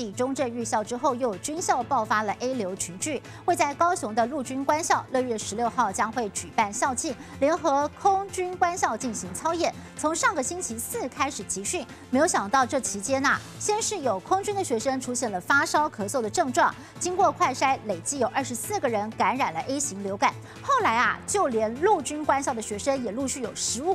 继中正预校之后，又有军校爆发了 A 流群聚，会在高雄的陆军官校，六月十六号将会举办校庆，联合空军官校进行操演。从上个星期四开始集训，没有想到这期间呐，先是有空军的学生出现了发烧、咳嗽的症状，经过快筛，累计有二十四个人感染了 A 型流感。后来啊，就连陆军官校的学生也陆续有十五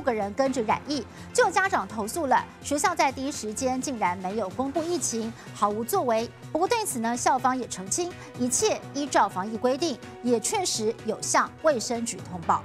个人跟着染疫，就家长投诉了，学校在第一时间竟然没有公布疫情，毫无作为。不过对此呢，校方也澄清，一切依照防疫规定，也确实有向卫生局通报。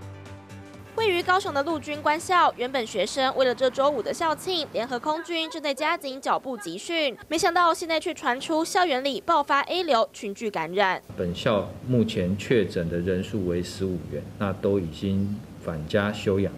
位于高雄的陆军官校，原本学生为了这周五的校庆，联合空军正在加紧脚步集训，没想到现在却传出校园里爆发 A 流群聚感染。本校目前确诊的人数为十五人，那都已经返家休养。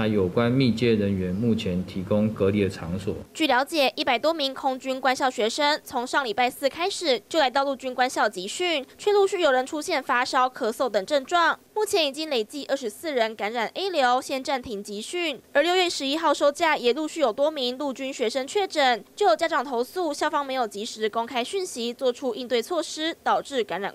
那有关密接人员目前提供隔离的场所。据了解，一百多名空军官校学生从上礼拜四开始就来到陆军官校集训，却陆续有人出现发烧、咳嗽等症状。目前已经累计二十四人感染 A 流，先暂停集训。而六月十一号收假也陆续有多名陆军学生确诊，就有家长投诉校方没有及时公开讯息，做出应对措施，导致感染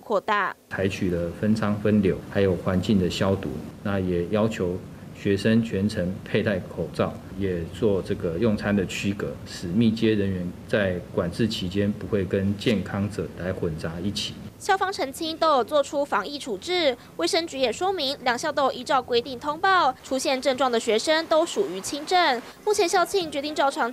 扩大。采取了分仓分流，还有环境的消毒，那也要求。学生全程佩戴口罩，也做这个用餐的区隔，使密接人员在管制期间不会跟健康者来混杂一起。校方澄清都有做出防疫处置，卫生局也说明两校都有依照规定通报，出现症状的学生都属于轻症。目前校庆决定照常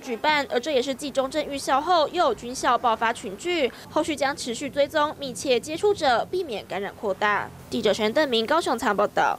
举办，而这也是继中正预校后又有军校爆发群聚，后续将持续追踪密切接触者，避免感染扩大。记者陈邓明高雄采报道。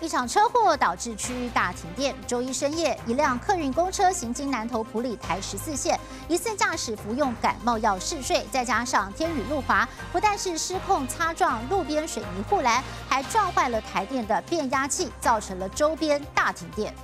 一场车祸导致区域大停电。周一深夜，一辆客运公车行经南投埔里台十四线，疑似驾驶服用感冒药嗜睡，再加上天雨路滑，不但是失控擦撞路边水泥护栏，还撞坏了台电的变压器，造成了周边大停电。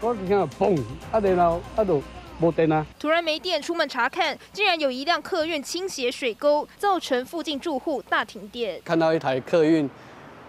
我只想碰，啊然后啊就没电啊。突然没电，出门查看，竟然有一辆客运倾斜水沟，造成附近住户大停电。看到一台客运。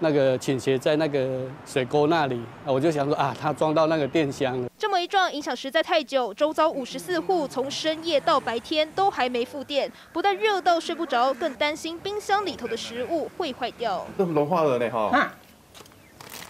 那个倾斜在那个水沟那里，我就想说啊，它撞到那个电箱了。这么一撞，影响实在太久，周遭五十四户从深夜到白天都还没复电，不但热到睡不着，更担心冰箱里头的食物会坏掉。都融化了呢，哈。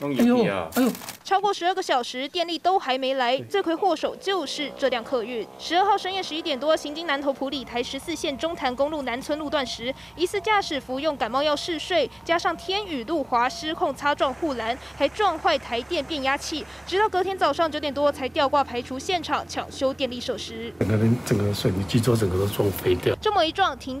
哎呦，哎呦。超过十二个小时，电力都还没来，罪魁祸首就是这辆客运。十二号深夜十一点多，行经南投埔里台十四线中潭公路南村路段时，疑似驾驶服用感冒药嗜睡，加上天雨路滑失控擦撞护栏，还撞坏台电变压器，直到隔天早上九点多才吊挂排除现场抢修电力设施。整个整个水泥基座整个都撞飞掉。这么一撞，停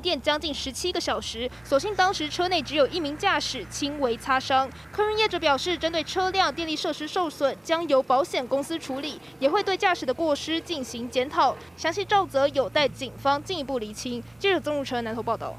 电将近十七个小时，所幸当时车内只有一名驾驶轻微擦伤。客运业者表示，针对车辆电力设施。受损将由保险公司处理，也会对驾驶的过失进行检讨，详细照则有待警方进一步厘清。记者曾如成南投报道。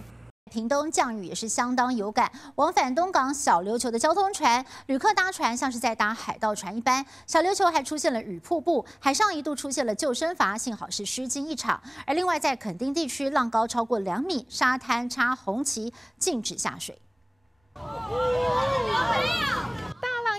屏东降雨也是相当有感，往返东港小琉球的交通船，旅客搭船像是在搭海盗船一般。小琉球还出现了雨瀑布，海上一度出现了救生筏，幸好是虚惊一场。而另外在垦丁地区，浪高超过两米，沙滩插红旗，禁止下水。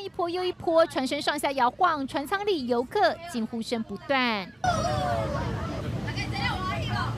一波又一波，船身上下摇晃，船舱里游客惊呼声不断。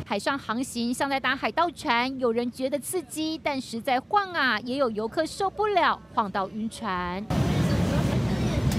海上航行像在打海盗船，有人觉得刺激，但实在晃啊，也有游客受不了，晃到晕船。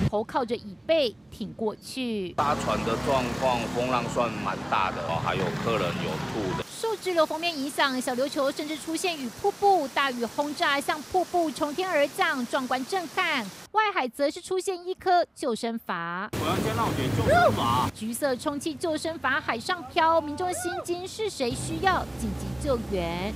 头靠着椅背挺过去。搭船的状况，风浪算蛮大的哦，还有客人有吐的。受滞留封面影响，小琉球甚至出现雨瀑布，大雨轰炸，像瀑布从天而降，壮观震撼。外海则是出现一颗救生筏。我要先让我点救生筏。橘色充气救生筏海上漂，民众心惊，是谁需要紧急救援？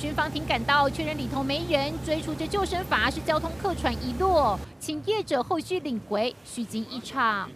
巡防艇赶到，确认里头没人，追出这救生筏是交通客船遗落，请业者后续领回，虚惊一场。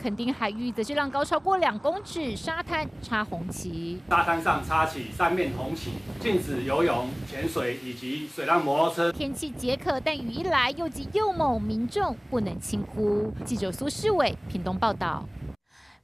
垦丁海域则是浪高超过两公尺，沙滩插红旗，沙滩上插起三面红旗，禁止游泳、潜水以及水浪摩托车。天气解渴，但雨一来又急又猛，民众不能轻忽。记者苏世伟，屏东报道。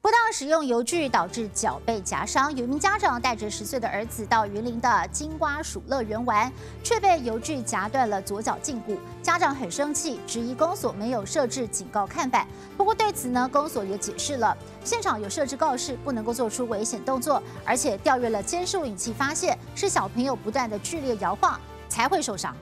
不当使用油具导致脚被夹伤，有一名家长带着十岁的儿子到云林的金瓜鼠乐园玩，却被油具夹断了左脚胫骨。家长很生气，质疑公所没有设置警告看板。不过对此呢，公所也解释了，现场有设置告示，不能够做出危险动作，而且调阅了监视影器，发现是小朋友不断的剧烈摇晃才会受伤。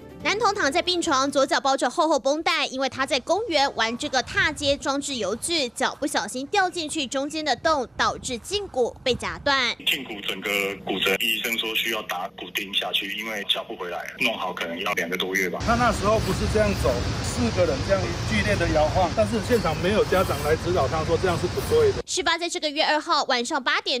男童躺在病床，左脚包着厚厚绷带，因为他在公园玩这个踏阶装置油具，脚不小心掉进去中间的洞，导致胫骨被夹断。胫骨整个骨折，医生说需要打骨钉下去，因为脚不回来了，弄好可能要两个多月吧。他那时候不是这样走，四个人这样剧烈的摇晃，但是现场没有家长来指导他说这样是不对的。事发在这个月二号晚上八点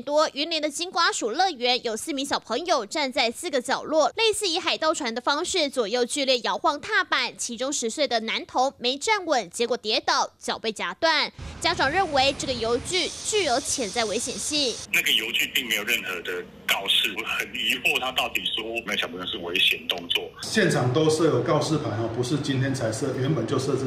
多，云林的金瓜鼠乐园有四名小朋友站在四个角落，类似以海盗船的方式左右。剧烈摇晃踏板，其中十岁的男童没站稳，结果跌倒，脚被夹断。家长认为这个油具具有潜在危险性。那个油具并没有任何的告示，我很疑惑他到底说那小朋友是危险动作。现场都设有告示牌哦，不是今天才设，原本就设置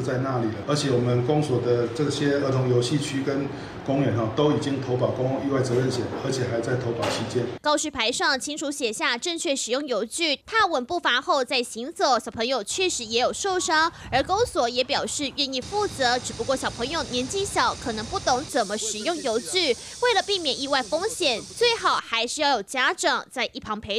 在那里了。而且我们公所的这些儿童游戏区跟公园哈都已经投保公共意外责任险，而且还在投保期间。告示牌上清楚写下正确使用油具，踏稳步伐后再行走。小朋友确实也有受伤，而公所也表示愿意负责，只不过小朋友年纪小，可能不懂怎么使用油具。为了避免意外风险，最好还是要有家长在一旁陪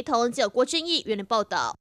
同。记者郭俊义，原来报道。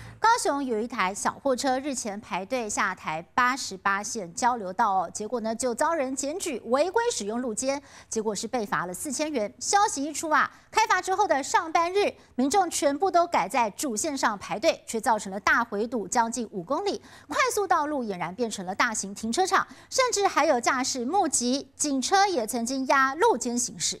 高雄有一台小货车日前排队下台八十八线交流道哦，结果呢就遭人检举违规使用路肩，结果是被罚了四千元。消息一出啊，开罚之后的上班日，民众全部都改在主线上排队，却造成了大回堵将近五公里，快速道路俨然变成了大型停车场，甚至还有驾驶目击警车也曾经压路肩行驶。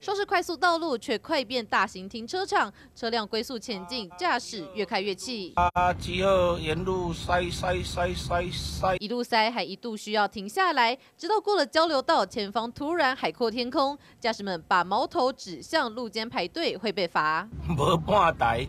说是快速道路，却快变大型停车场，车辆龟速前进，驾驶越开越气。啊，只好沿路塞塞塞塞塞，一路塞还一度需要停下来，直到过了交流道，前方突然海阔天空，驾驶们把矛头指向路肩排队会被罚。无半台，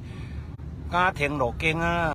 敢停路肩啊！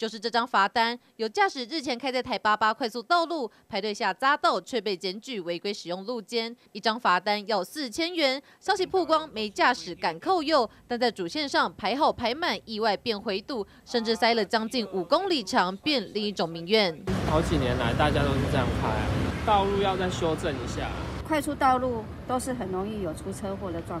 就是这张罚单，有驾驶日前开在台八八快速道路排队下匝道，却被检举违规使用路肩，一张罚单要四千元。消息曝光，没驾驶敢扣右，但在主线上排好排满，意外变回堵，甚至塞了将近五公里长，变另一种民怨。好几年来，大家都是这样开，道路要再修正一下。快速道路都是很容易有出车祸的状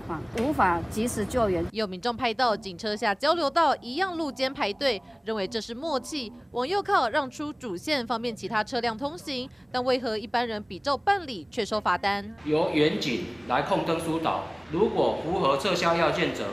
况，无法及时救援。有民众拍到警车下交流道一样路肩排队，认为这是默契，往右靠让出主线，方便其他车辆通行。但为何一般人比照办理却收罚单？由远警来控灯疏导，如果符合撤销要件者，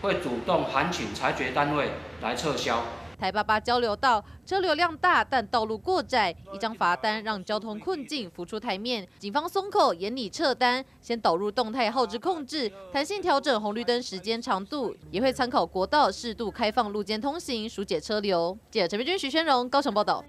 会主动函请裁决单位来撤销。台八八交流道车流量大，但道路过窄，一张罚单让交通困境浮出台面。警方松口，严拟撤单，先导入动态后置控制，弹性调整红绿灯时间长度，也会参考国道适度开放路肩通行，疏解车流。记者陈培君、徐宣荣高雄报道。